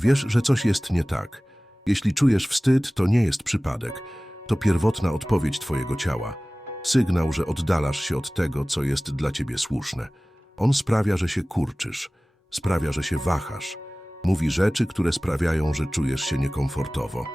Wiesz, że coś jest nie tak. Jeśli czujesz wstyd, to nie jest przypadek. To pierwotna odpowiedź twojego ciała. Sygnał, że oddalasz się od tego, co jest dla ciebie słuszne. On sprawia, że się kurczysz. Sprawia, że się wahasz. Mówi rzeczy, które sprawiają, że czujesz się niekomfortowo.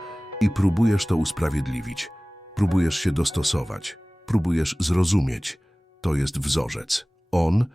I próbujesz to usprawiedliwić. Próbujesz się dostosować. Próbujesz zrozumieć. To jest wzorzec. On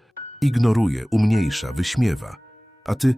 ignoruje, umniejsza, wyśmiewa. A ty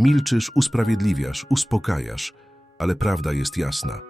milczysz, usprawiedliwiasz, uspokajasz. Ale prawda jest jasna.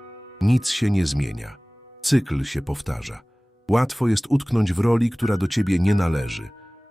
Nic się nie zmienia. Cykl się powtarza. Łatwo jest utknąć w roli, która do ciebie nie należy.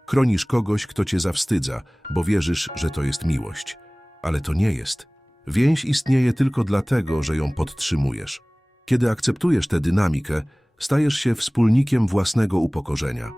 Chronisz kogoś, kto cię zawstydza, bo wierzysz, że to jest miłość. Ale to nie jest. Więź istnieje tylko dlatego, że ją podtrzymujesz. Kiedy akceptujesz tę dynamikę, stajesz się wspólnikiem własnego upokorzenia.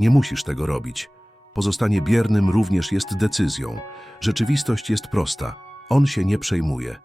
Nie musisz tego robić. Pozostanie biernym również jest decyzją. Rzeczywistość jest prosta. On się nie przejmuje.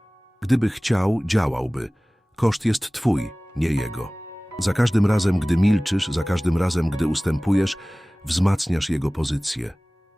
Gdyby chciał, działałby. Koszt jest twój, nie jego. Za każdym razem, gdy milczysz, za każdym razem, gdy ustępujesz, wzmacniasz jego pozycję.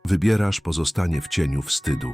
Wybierasz pozostanie w cieniu wstydu,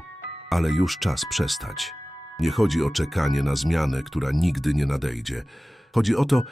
ale już czas przestać. Nie chodzi o czekanie na zmianę, która nigdy nie nadejdzie. Chodzi o to,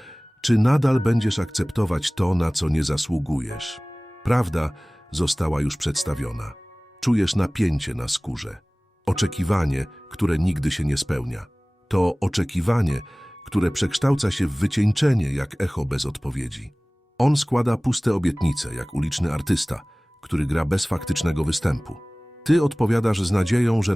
czy nadal będziesz akceptować to, na co nie zasługujesz. Prawda została już przedstawiona. Czujesz napięcie na skórze. Oczekiwanie, które nigdy się nie spełnia. To oczekiwanie, które przekształca się w wycieńczenie jak echo bez odpowiedzi. On składa puste obietnice, jak uliczny artysta, który gra bez faktycznego występu. Ty odpowiadasz z nadzieją, że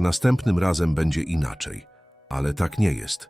następnym razem będzie inaczej. Ale tak nie jest.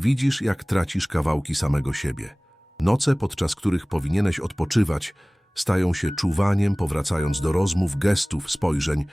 Widzisz, jak tracisz kawałki samego siebie. Noce, podczas których powinieneś odpoczywać, stają się czuwaniem, powracając do rozmów, gestów, spojrzeń.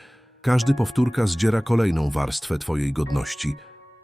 Każdy powtórka zdziera kolejną warstwę twojej godności,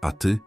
a ty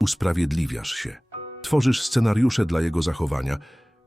usprawiedliwiasz się. Tworzysz scenariusze dla jego zachowania,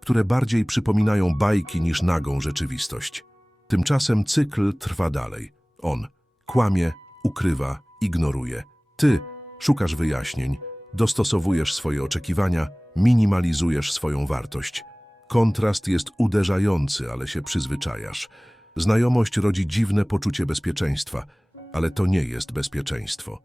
które bardziej przypominają bajki niż nagą rzeczywistość. Tymczasem cykl trwa dalej. On kłamie, ukrywa, ignoruje. Ty szukasz wyjaśnień, dostosowujesz swoje oczekiwania, minimalizujesz swoją wartość. Kontrast jest uderzający, ale się przyzwyczajasz. Znajomość rodzi dziwne poczucie bezpieczeństwa, ale to nie jest bezpieczeństwo.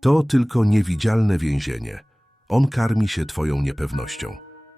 To tylko niewidzialne więzienie. On karmi się twoją niepewnością.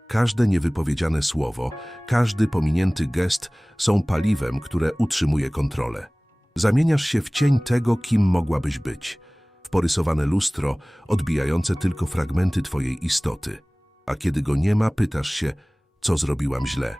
Każde niewypowiedziane słowo, każdy pominięty gest są paliwem, które utrzymuje kontrolę. Zamieniasz się w cień tego, kim mogłabyś być. W porysowane lustro, odbijające tylko fragmenty twojej istoty. A kiedy go nie ma, pytasz się, co zrobiłam źle.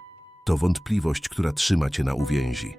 To wątpliwość, która trzyma cię na uwięzi.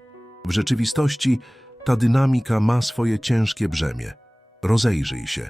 W rzeczywistości ta dynamika ma swoje ciężkie brzemię. Rozejrzyj się.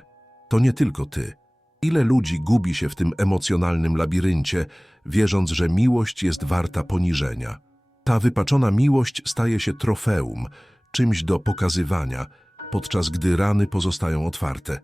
To nie tylko ty. Ile ludzi gubi się w tym emocjonalnym labiryncie, wierząc, że miłość jest warta poniżenia. Ta wypaczona miłość staje się trofeum, czymś do pokazywania, podczas gdy rany pozostają otwarte.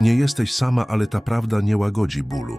Nie jesteś sama, ale ta prawda nie łagodzi bólu.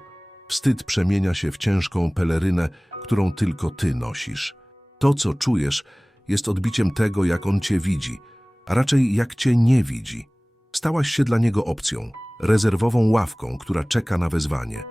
Wstyd przemienia się w ciężką pelerynę, którą tylko ty nosisz. To, co czujesz, jest odbiciem tego, jak on cię widzi, a raczej jak cię nie widzi. Stałaś się dla niego opcją, rezerwową ławką, która czeka na wezwanie.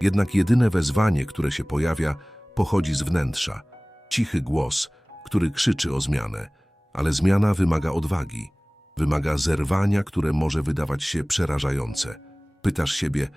Jednak jedyne wezwanie, które się pojawia, pochodzi z wnętrza. Cichy głos, który krzyczy o zmianę, ale zmiana wymaga odwagi. Wymaga zerwania, które może wydawać się przerażające. Pytasz siebie,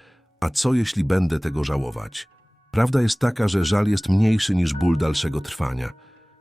a co jeśli będę tego żałować? Prawda jest taka, że żal jest mniejszy niż ból dalszego trwania.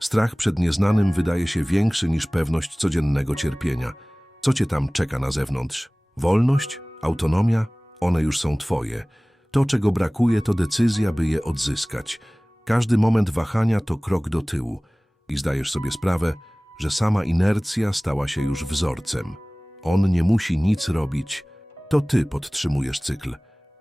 Strach przed nieznanym wydaje się większy niż pewność codziennego cierpienia. Co cię tam czeka na zewnątrz? Wolność? Autonomia? One już są twoje. To, czego brakuje, to decyzja, by je odzyskać. Każdy moment wahania to krok do tyłu. I zdajesz sobie sprawę, że sama inercja stała się już wzorcem. On nie musi nic robić. To ty podtrzymujesz cykl.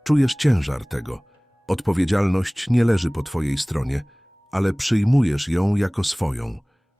Czujesz ciężar tego. Odpowiedzialność nie leży po twojej stronie, ale przyjmujesz ją jako swoją.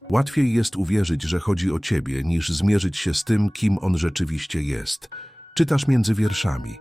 Łatwiej jest uwierzyć, że chodzi o ciebie, niż zmierzyć się z tym, kim on rzeczywiście jest. Czytasz między wierszami.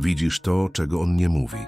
Widzisz to, czego on nie mówi.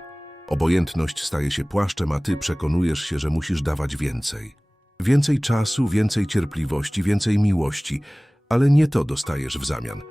Obojętność staje się płaszczem, a ty przekonujesz się, że musisz dawać więcej. Więcej czasu, więcej cierpliwości, więcej miłości, ale nie to dostajesz w zamian.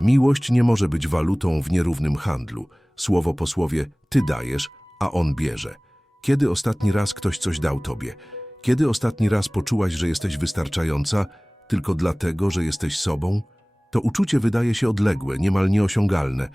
Miłość nie może być walutą w nierównym handlu. Słowo po słowie ty dajesz, a on bierze. Kiedy ostatni raz ktoś coś dał tobie? Kiedy ostatni raz poczułaś, że jesteś wystarczająca tylko dlatego, że jesteś sobą? To uczucie wydaje się odległe, niemal nieosiągalne,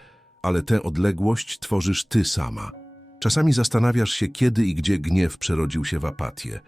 ale tę odległość tworzysz ty sama. Czasami zastanawiasz się, kiedy i gdzie gniew przerodził się w apatię.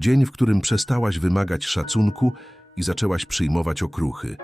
Dzień, w którym przestałaś wymagać szacunku i zaczęłaś przyjmować okruchy.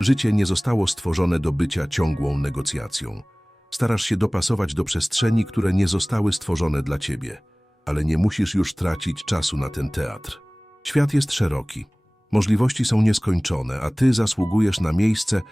Życie nie zostało stworzone do bycia ciągłą negocjacją. Starasz się dopasować do przestrzeni, które nie zostały stworzone dla ciebie. Ale nie musisz już tracić czasu na ten teatr. Świat jest szeroki. Możliwości są nieskończone, a ty zasługujesz na miejsce,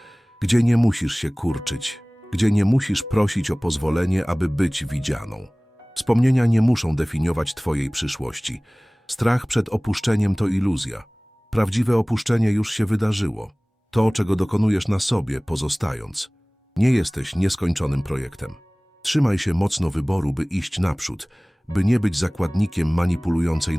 gdzie nie musisz się kurczyć, gdzie nie musisz prosić o pozwolenie, aby być widzianą. Wspomnienia nie muszą definiować twojej przyszłości. Strach przed opuszczeniem to iluzja. Prawdziwe opuszczenie już się wydarzyło. To, czego dokonujesz na sobie, pozostając. Nie jesteś nieskończonym projektem. Trzymaj się mocno wyboru, by iść naprzód, by nie być zakładnikiem manipulującej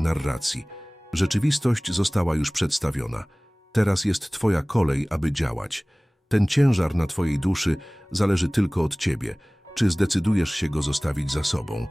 narracji. Rzeczywistość została już przedstawiona. Teraz jest twoja kolej, aby działać. Ten ciężar na twojej duszy zależy tylko od ciebie. Czy zdecydujesz się go zostawić za sobą?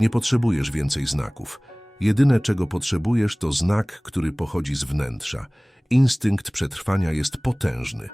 Nie potrzebujesz więcej znaków. Jedyne, czego potrzebujesz, to znak, który pochodzi z wnętrza. Instynkt przetrwania jest potężny.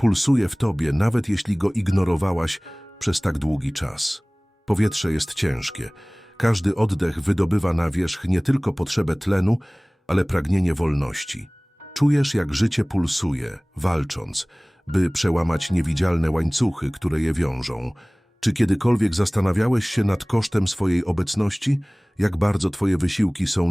Pulsuje w tobie, nawet jeśli go ignorowałaś przez tak długi czas. Powietrze jest ciężkie. Każdy oddech wydobywa na wierzch nie tylko potrzebę tlenu, ale pragnienie wolności. Czujesz, jak życie pulsuje, walcząc, by przełamać niewidzialne łańcuchy, które je wiążą. Czy kiedykolwiek zastanawiałeś się nad kosztem swojej obecności? Jak bardzo twoje wysiłki są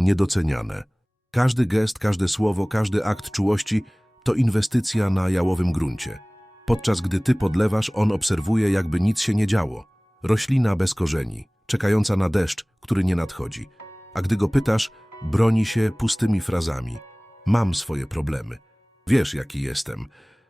niedoceniane? Każdy gest, każde słowo, każdy akt czułości to inwestycja na jałowym gruncie. Podczas gdy ty podlewasz, on obserwuje, jakby nic się nie działo. Roślina bez korzeni, czekająca na deszcz, który nie nadchodzi. A gdy go pytasz, broni się pustymi frazami. Mam swoje problemy. Wiesz, jaki jestem.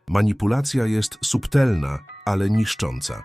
Manipulacja jest subtelna, ale niszcząca.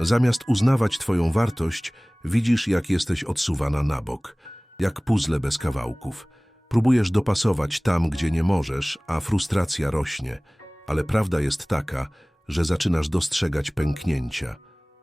Zamiast uznawać twoją wartość, widzisz, jak jesteś odsuwana na bok, jak puzzle bez kawałków. Próbujesz dopasować tam, gdzie nie możesz, a frustracja rośnie. Ale prawda jest taka, że zaczynasz dostrzegać pęknięcia.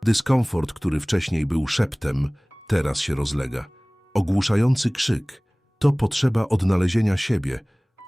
Dyskomfort, który wcześniej był szeptem, teraz się rozlega. Ogłuszający krzyk to potrzeba odnalezienia siebie,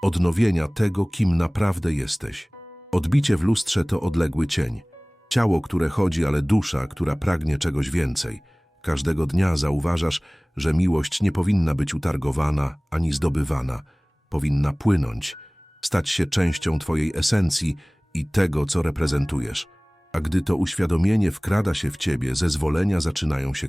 odnowienia tego, kim naprawdę jesteś. Odbicie w lustrze to odległy cień. Ciało, które chodzi, ale dusza, która pragnie czegoś więcej. Każdego dnia zauważasz, że miłość nie powinna być utargowana ani zdobywana. Powinna płynąć, stać się częścią twojej esencji i tego, co reprezentujesz. A gdy to uświadomienie wkrada się w ciebie, zezwolenia zaczynają się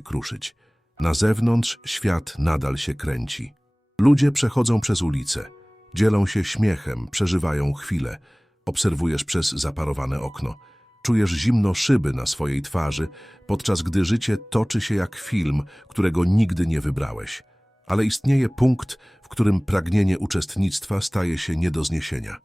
kruszyć. Na zewnątrz świat nadal się kręci. Ludzie przechodzą przez ulicę, dzielą się śmiechem, przeżywają chwilę. Obserwujesz przez zaparowane okno. Czujesz zimno szyby na swojej twarzy, podczas gdy życie toczy się jak film, którego nigdy nie wybrałeś. Ale istnieje punkt, w którym pragnienie uczestnictwa staje się nie do zniesienia.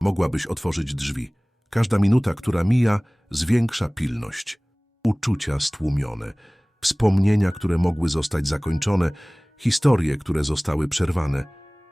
Mogłabyś otworzyć drzwi. Każda minuta, która mija, zwiększa pilność. Uczucia stłumione, wspomnienia, które mogły zostać zakończone, historie, które zostały przerwane.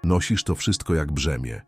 Nosisz to wszystko jak brzemię.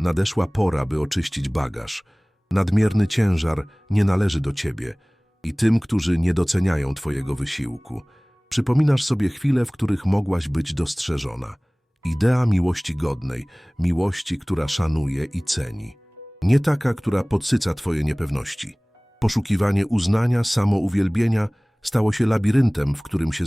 Nadeszła pora, by oczyścić bagaż. Nadmierny ciężar nie należy do ciebie i tym, którzy nie doceniają twojego wysiłku. Przypominasz sobie chwile, w których mogłaś być dostrzeżona. Idea miłości godnej, miłości, która szanuje i ceni. Nie taka, która podsyca twoje niepewności. Poszukiwanie uznania, samouwielbienia stało się labiryntem, w którym się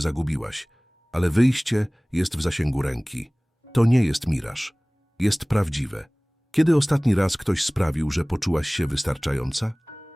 zagubiłaś. Ale wyjście jest w zasięgu ręki. To nie jest miraż. Jest prawdziwe. Kiedy ostatni raz ktoś sprawił, że poczułaś się wystarczająca?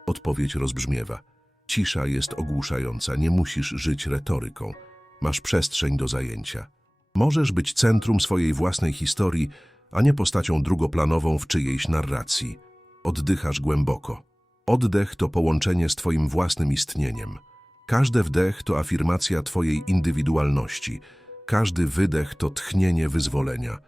Odpowiedź rozbrzmiewa. Cisza jest ogłuszająca, nie musisz żyć retoryką. Masz przestrzeń do zajęcia. Możesz być centrum swojej własnej historii, a nie postacią drugoplanową w czyjejś narracji. Oddychasz głęboko. Oddech to połączenie z twoim własnym istnieniem. Każdy wdech to afirmacja twojej indywidualności. Każdy wydech to tchnienie wyzwolenia.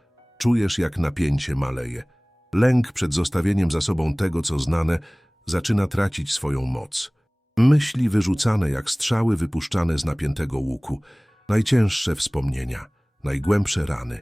Czujesz, jak napięcie maleje. Lęk przed zostawieniem za sobą tego, co znane, zaczyna tracić swoją moc. Myśli wyrzucane jak strzały wypuszczane z napiętego łuku. Najcięższe wspomnienia, najgłębsze rany.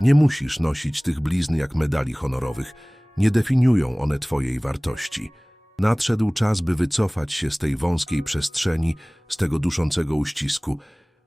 Nie musisz nosić tych blizn jak medali honorowych. Nie definiują one twojej wartości. Nadszedł czas, by wycofać się z tej wąskiej przestrzeni, z tego duszącego uścisku.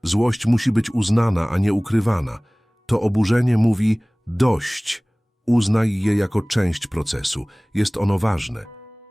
Złość musi być uznana, a nie ukrywana. To oburzenie mówi dość. Uznaj je jako część procesu. Jest ono ważne,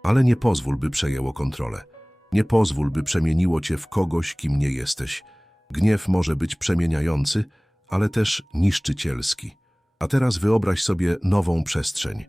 ale nie pozwól, by przejęło kontrolę. Nie pozwól, by przemieniło cię w kogoś, kim nie jesteś. Gniew może być przemieniający, ale też niszczycielski. A teraz wyobraź sobie nową przestrzeń.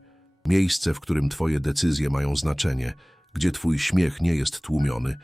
Miejsce, w którym twoje decyzje mają znaczenie, gdzie twój śmiech nie jest tłumiony,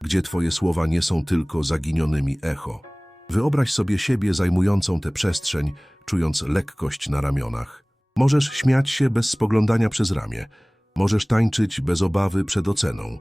gdzie twoje słowa nie są tylko zaginionymi echo. Wyobraź sobie siebie zajmującą tę przestrzeń, czując lekkość na ramionach. Możesz śmiać się bez spoglądania przez ramię. Możesz tańczyć bez obawy przed oceną.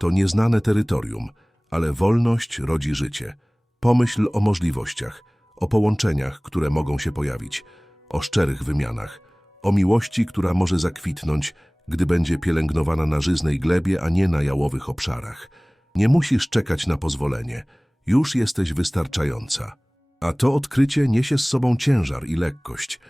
To nieznane terytorium, ale wolność rodzi życie. Pomyśl o możliwościach, o połączeniach, które mogą się pojawić, o szczerych wymianach, o miłości, która może zakwitnąć, gdy będzie pielęgnowana na żyznej glebie, a nie na jałowych obszarach. Nie musisz czekać na pozwolenie. Już jesteś wystarczająca. A to odkrycie niesie z sobą ciężar i lekkość.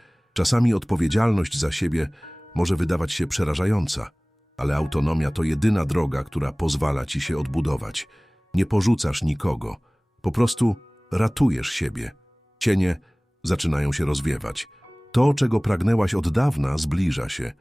Czasami odpowiedzialność za siebie może wydawać się przerażająca, ale autonomia to jedyna droga, która pozwala ci się odbudować. Nie porzucasz nikogo, po prostu ratujesz siebie. Cienie zaczynają się rozwiewać. To, czego pragnęłaś od dawna, zbliża się.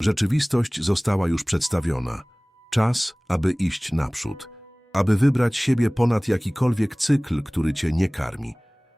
Rzeczywistość została już przedstawiona. Czas, aby iść naprzód. Aby wybrać siebie ponad jakikolwiek cykl, który cię nie karmi.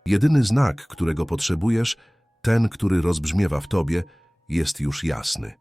Jedyny znak, którego potrzebujesz, ten, który rozbrzmiewa w tobie, jest już jasny.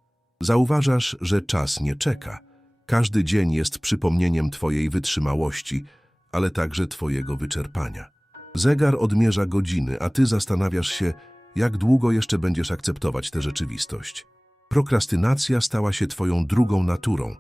Zauważasz, że czas nie czeka. Każdy dzień jest przypomnieniem twojej wytrzymałości, ale także twojego wyczerpania. Zegar odmierza godziny, a ty zastanawiasz się, jak długo jeszcze będziesz akceptować tę rzeczywistość. Prokrastynacja stała się twoją drugą naturą.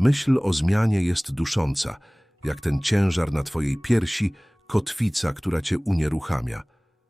Myśl o zmianie jest dusząca, jak ten ciężar na twojej piersi, kotwica, która cię unieruchamia.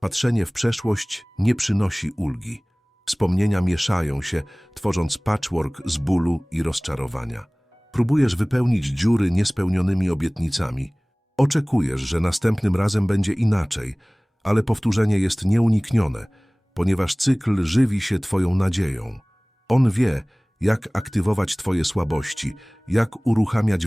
Patrzenie w przeszłość nie przynosi ulgi. Wspomnienia mieszają się, tworząc patchwork z bólu i rozczarowania. Próbujesz wypełnić dziury niespełnionymi obietnicami. Oczekujesz, że następnym razem będzie inaczej, ale powtórzenie jest nieuniknione, ponieważ cykl żywi się twoją nadzieją. On wie, jak aktywować twoje słabości, jak uruchamiać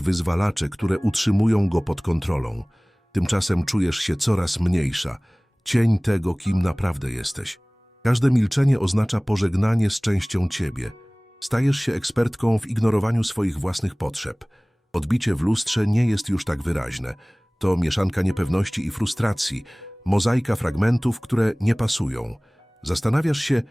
wyzwalacze, które utrzymują go pod kontrolą. Tymczasem czujesz się coraz mniejsza, cień tego, kim naprawdę jesteś. Każde milczenie oznacza pożegnanie z częścią ciebie. Stajesz się ekspertką w ignorowaniu swoich własnych potrzeb. Odbicie w lustrze nie jest już tak wyraźne. To mieszanka niepewności i frustracji, mozaika fragmentów, które nie pasują. Zastanawiasz się,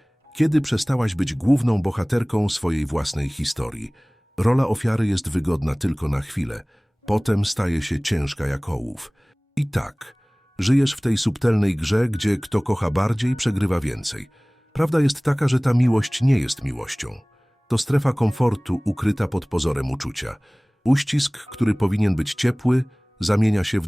kiedy przestałaś być główną bohaterką swojej własnej historii. Rola ofiary jest wygodna tylko na chwilę, potem staje się ciężka jak ołów. I tak, żyjesz w tej subtelnej grze, gdzie kto kocha bardziej, przegrywa więcej. Prawda jest taka, że ta miłość nie jest miłością. To strefa komfortu ukryta pod pozorem uczucia. Uścisk, który powinien być ciepły, zamienia się w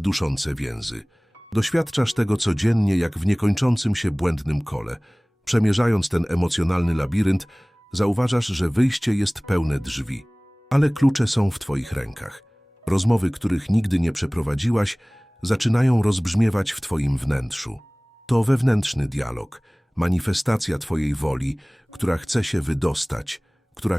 duszące więzy. Doświadczasz tego codziennie jak w niekończącym się błędnym kole. Przemierzając ten emocjonalny labirynt, zauważasz, że wyjście jest pełne drzwi. Ale klucze są w twoich rękach. Rozmowy, których nigdy nie przeprowadziłaś, zaczynają rozbrzmiewać w twoim wnętrzu. To wewnętrzny dialog, manifestacja twojej woli, która chce się wydostać, która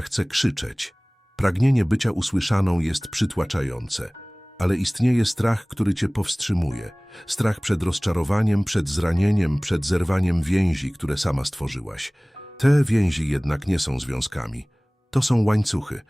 chce krzyczeć. Pragnienie bycia usłyszaną jest przytłaczające, ale istnieje strach, który cię powstrzymuje. Strach przed rozczarowaniem, przed zranieniem, przed zerwaniem więzi, które sama stworzyłaś. Te więzi jednak nie są związkami. To są łańcuchy.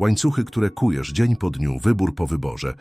Łańcuchy, które kujesz dzień po dniu, wybór po wyborze.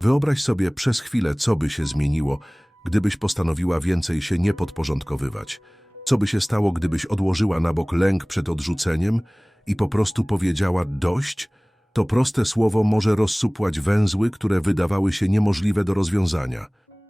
Wyobraź sobie przez chwilę, co by się zmieniło, gdybyś postanowiła więcej się nie podporządkowywać. Co by się stało, gdybyś odłożyła na bok lęk przed odrzuceniem i po prostu powiedziała dość? To proste słowo może rozsupłać węzły, które wydawały się niemożliwe do rozwiązania.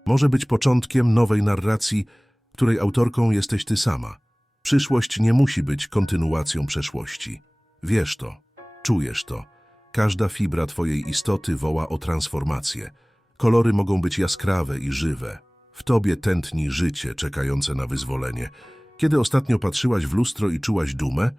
Może być początkiem nowej narracji, której autorką jesteś ty sama. Przyszłość nie musi być kontynuacją przeszłości. Wiesz to, czujesz to. Każda fibra twojej istoty woła o transformację. Kolory mogą być jaskrawe i żywe. W tobie tętni życie czekające na wyzwolenie. Kiedy ostatnio patrzyłaś w lustro i czułaś dumę?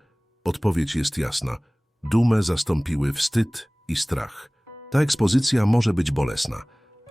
Odpowiedź jest jasna. Dumę zastąpiły wstyd i strach. Ta ekspozycja może być bolesna,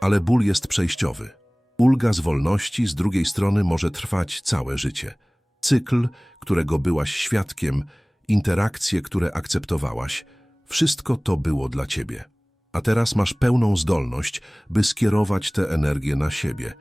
ale ból jest przejściowy. Ulga z wolności z drugiej strony może trwać całe życie. Cykl, którego byłaś świadkiem, interakcje, które akceptowałaś, wszystko to było dla ciebie. A teraz masz pełną zdolność, by skierować tę energię na siebie.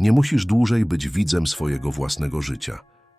Nie musisz dłużej być widzem swojego własnego życia.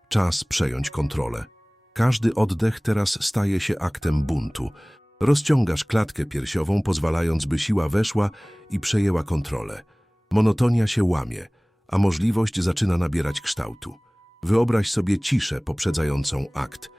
Czas przejąć kontrolę. Każdy oddech teraz staje się aktem buntu. Rozciągasz klatkę piersiową, pozwalając, by siła weszła i przejęła kontrolę. Monotonia się łamie, a możliwość zaczyna nabierać kształtu. Wyobraź sobie ciszę poprzedzającą akt.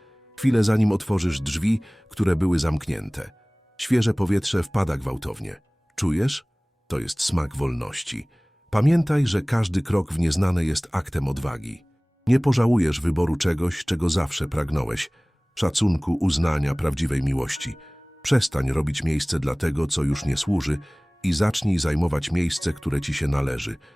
Chwilę zanim otworzysz drzwi, które były zamknięte. Świeże powietrze wpada gwałtownie. Czujesz? To jest smak wolności. Pamiętaj, że każdy krok w nieznane jest aktem odwagi. Nie pożałujesz wyboru czegoś, czego zawsze pragnąłeś. Szacunku, uznania, prawdziwej miłości. Przestań robić miejsce dla tego, co już nie służy i zacznij zajmować miejsce, które ci się należy.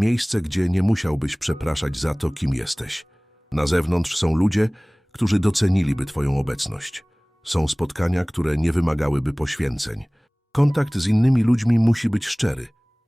Miejsce, gdzie nie musiałbyś przepraszać za to, kim jesteś. Na zewnątrz są ludzie, którzy doceniliby twoją obecność. Są spotkania, które nie wymagałyby poświęceń. Kontakt z innymi ludźmi musi być szczery,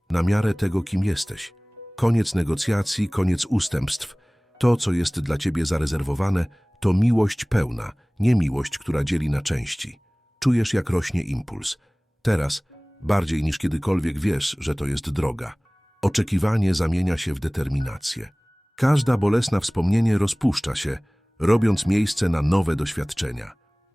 na miarę tego, kim jesteś. Koniec negocjacji, koniec ustępstw. To, co jest dla ciebie zarezerwowane, to miłość pełna, nie miłość, która dzieli na części. Czujesz, jak rośnie impuls. Teraz, bardziej niż kiedykolwiek wiesz, że to jest droga. Oczekiwanie zamienia się w determinację. Każda bolesna wspomnienie rozpuszcza się, robiąc miejsce na nowe doświadczenia.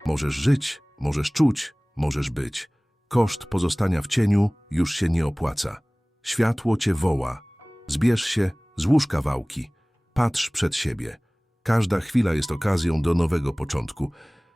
Możesz żyć, możesz czuć, możesz być. Koszt pozostania w cieniu już się nie opłaca. Światło cię woła. Zbierz się, złóż kawałki. Patrz przed siebie. Każda chwila jest okazją do nowego początku.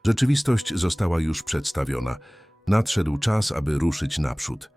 Rzeczywistość została już przedstawiona. Nadszedł czas, aby ruszyć naprzód.